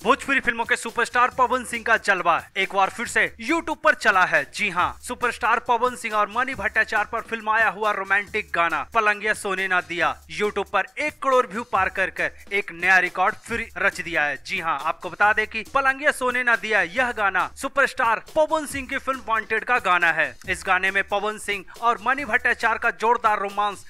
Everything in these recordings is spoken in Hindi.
भोजपुरी फ़िल्मों के सुपरस्टार पवन सिंह का जलवा एक बार फिर से यूट्यूब पर चला है। जी हाँ सुपरस्टार पवन सिंह और मनी भट्टाचार्य पर फिल्माया हुआ रोमांटिक गाना पलंगिया सोने ना दिया। यूट्यूब पर एक करोड़ व्यू पार कर एक नया रिकॉर्ड फिर रच दिया है। जी हाँ आपको बता दें कि पलंगिया सोने ना दिया यह गाना सुपरस्टार पवन सिंह की फ़िल्म वांटेड का गाना है। इस गाने में पवन सिंह और मनी भट्टाचार्य का जोरदार रोमांस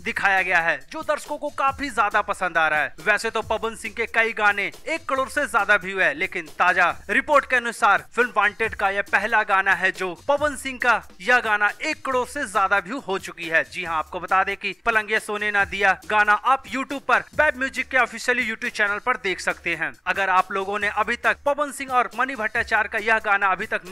दिखाया गया है, जो दर्शकों को काफ़ी ज़्यादा पसंद आ रहा है। वैसे तो पवन सिंह के कई गाने एक करोड़ से ज़्यादा व्यू है, लेकिन ताज़ा रिपोर्ट के अनुसार फ़िल्म वांटेड का यह पहला गाना है जो पवन सिंह का यह गाना एक करोड़ से ज़्यादा व्यू हो चुकी है। जी हाँ आपको बता दें कि पलंगे सोने ना दिया गाना आप यूट्यूब पर वेब म्यूज़िक के ऑफिशियली यूट्यूब चैनल पर देख सकते हैं। अगर आप लोगों ने अभी तक पवन सिंह और मनी भट्टाचार्य का यह गाना अभी तक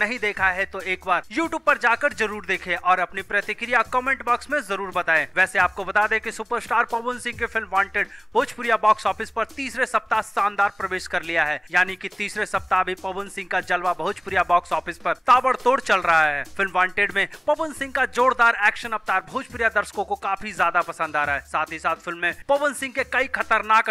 नहीं देखा है तो एक बार यूट्यूब पर जाकर ज़रूर देखें और अपनी प्रतिक्रिया कमेंट बॉक्स में ज़रूर बताएँ। वैसे आपको बता दें कि सुपरस्टार पवन सिंह की फ़िल्म वांटेड भोजपुरिया बॉक्स ऑफ़िस पर तीसरे सप्ताह शानदार प्रवेश कर लिया है। यानी कि तीसरे सप्ताह भी पवन सिंह का जलवा भोजपुरिया बॉक्स ऑफ़िस पर ताबड़तोड़ चल रहा है। फ़िल्म वांटेड में पवन सिंह का जोरदार एक्शन अवतार भोजपुरिया दर्शकों को काफ़ी ज़्यादा पसंद आ रहा है। साथ ही साथ फ़िल्म में पवन सिंह के कई खतरनाक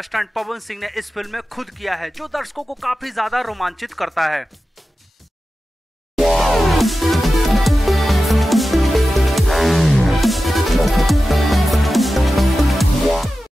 स्टंट पवन सिंह ने इस फ़िल्म में खुद किया है, जो दर्शकों को काफ़ी ज़्यादा रोमांचित करता है।